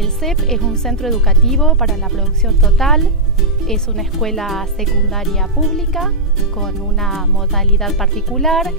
El CEP es un centro educativo para la producción total, es una escuela secundaria pública con una modalidad particular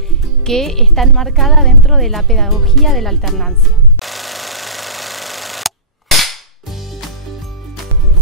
que está enmarcada dentro de la pedagogía de la alternancia.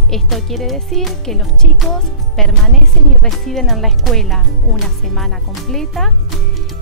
Esto quiere decir que los chicos permanecen y residen en la escuela una semana completa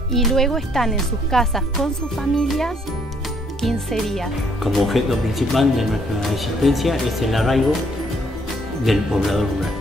y luego están en sus casas con sus familias 15 días. Como objeto principal de nuestra existencia es el arraigo del poblador rural.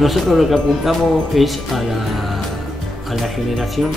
Nosotros lo que apuntamos es a la, generación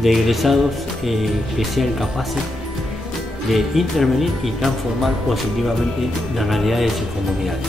de egresados eh, que sean capaces de intervenir y transformar positivamente la realidad de sus comunidades.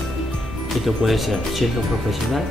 Esto puede ser siendo profesional,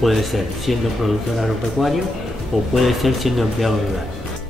puede ser siendo productor agropecuario o puede ser siendo empleado rural.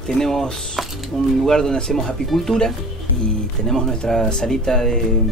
Tenemos un lugar donde hacemos apicultura y tenemos nuestra salita de,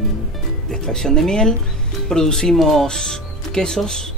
extracción de miel. Producimos quesos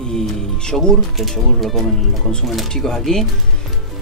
y yogur, que el yogur lo, comen, lo consumen los chicos aquí,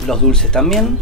los dulces también.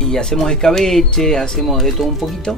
Y hacemos escabeche, hacemos de todo un poquito.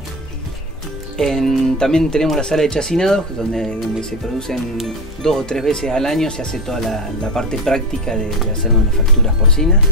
también tenemos la sala de chacinados, donde, donde se producen dos o tres veces al año, se hace toda la, parte práctica de, de hacer manufacturas porcinas.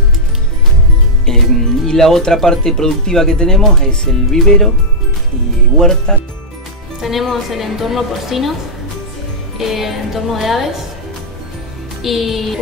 Em, y la otra parte productiva que tenemos es el vivero y huerta. Tenemos el entorno porcino, el entorno de aves y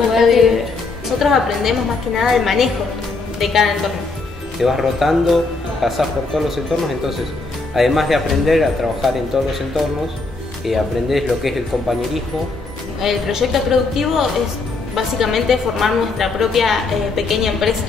nosotros aprendemos más que nada el manejo de cada entorno. Te vas rotando, pasás por todos los entornos, entonces además de aprender a trabajar en todos los entornos, eh, aprendes lo que es el compañerismo. El proyecto productivo es básicamente formar nuestra propia eh, pequeña empresa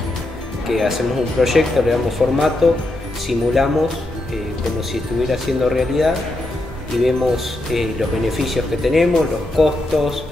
que hacemos un proyecto, le damos formato, simulamos eh, como si estuviera siendo realidad y vemos eh, los beneficios que tenemos, los costos.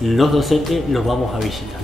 Los docentes los vamos a visitar.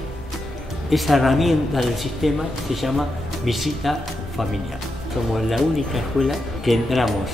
Esa herramienta del sistema se llama visita familiar. Somos la única escuela que entramos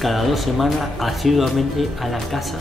cada dos semanas asiduamente a la casa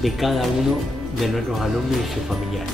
de cada uno de nuestros alumnos y sus familiares.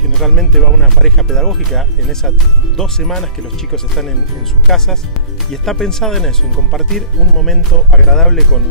Generalmente va una pareja pedagógica en esas dos semanas que los chicos están en, sus casas y está pensada en eso, en compartir un momento agradable con,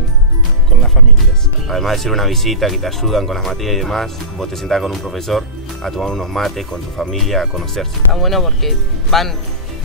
con las familias. Además de ser una visita que te ayudan con las materias y demás, vos te sentás con un profesor a tomar unos mates con tu familia, a conocerse. Está bueno porque van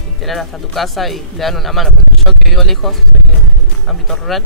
literal hasta tu casa y te dan una mano. Yo que vivo lejos, en el ámbito rural,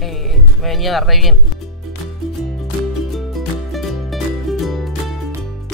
eh, me venía de re bien.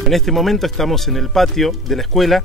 En este momento estamos en el patio de la escuela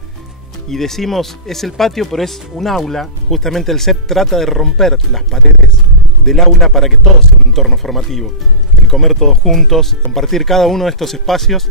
y decimos es el patio pero es un aula. Justamente el CEP trata de romper las paredes del aula para que todo sea un entorno formativo. El comer todos juntos, compartir cada uno de estos espacios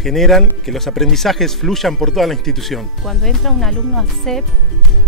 generan que los aprendizajes fluyan por toda la institución. Cuando entra un alumno al CEP,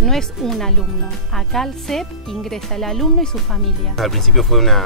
no es un alumno. Acá al CEP ingresa el alumno y su familia. Al principio fue una,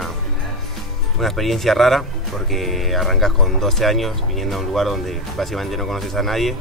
una experiencia rara porque arrancas con 12 años viniendo a un lugar donde básicamente no conoces a nadie,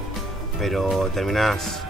pero terminas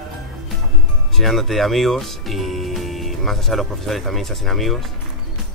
llenándote de amigos y más allá de los profesores también se hacen amigos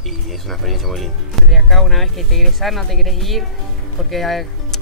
y es una experiencia muy linda. De acá una vez que te egresas no te querés ir porque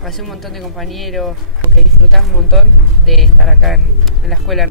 hace un montón de compañeros, porque disfrutas un montón de estar acá en la escuela.